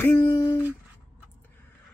Bring.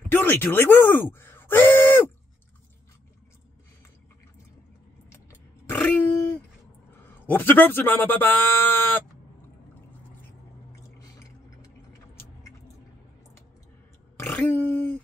Doodly doodly woo! Woo! Bring. Whoopsie poopsie mama ba ba! Bring.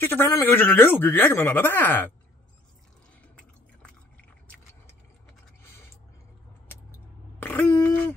Just around and go to go go go mama ba ba! Bring.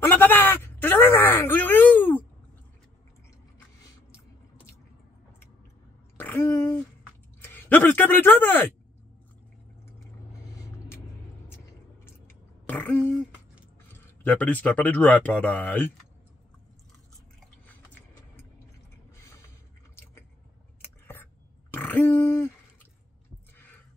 Mama ba ba! Just around go go go! Yippity skippity drippity! Yippity skippity drippity!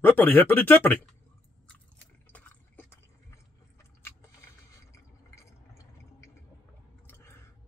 Rippity hippity tippity!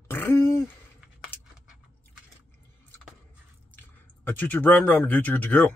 Bring. A choo choo rum goo choo choo goo.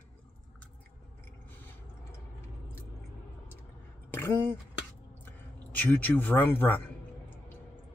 Choo choo rum rum.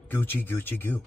Gucci Gucci goo.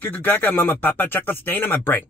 Goo goo gaga mama papa chocolate stain on my brain.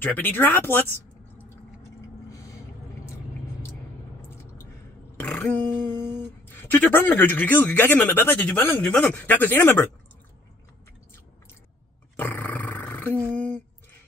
Drippity droplets.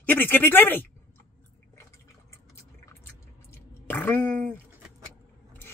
Yippity skippity drippity.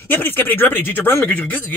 Yippity skippity drippity. Teacher Brum. Yippity skippity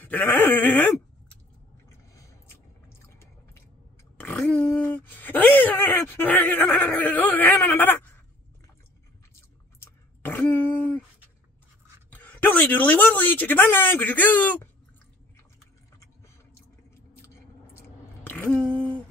drippity. Totally doodly woodly, chicken bang bang, goo goo. Mm.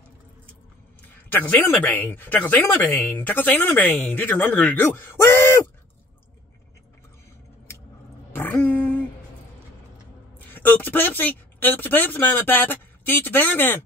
Chuckle stain my brain, chuckles in my brain, chuckles in my brain, did you remember goo goo? Woo! Mm. Oopsie poopsie, oopsie poopsie, mama papa, did you bang bang?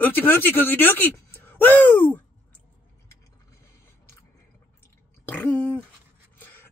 Oopsie poopsie, cookie dookie, woo!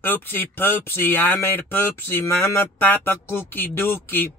Poopsie, poopsie, I made a poopsie, mama, papa, cookie dookie.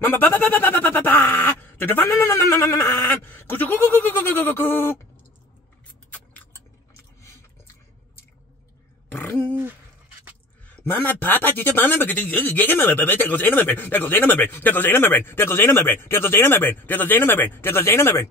Mama, papa, papa, papa, papa, papa, Mama, Papa, did you mama get my brain? Tickles in my brain. Tickles in my brain. Tickles in my brain. Tickles in my brain. Tickles in my brain. Tickles in my brain. Tickles in my brain.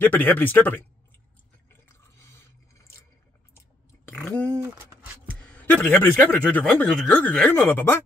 Yippity hippity skippity. Yippity hippity skippity. Change your fun because you're blah blah blah.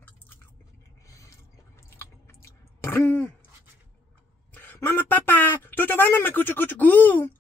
Mama papa, tutto va mamma cuccio cuccio goo.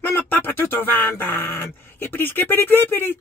Mama papa tutto va bam. Yippity skippity drippity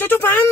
choo choo fun,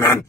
fun.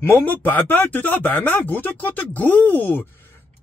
Mama, papa, did I buy my good got to go?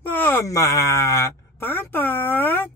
Mama, papa.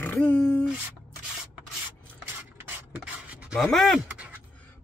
Ring. Mama,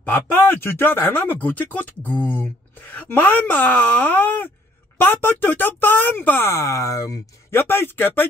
Papa, you got anama gucci kotgu. Mama, Papa do the bamba. Your base get by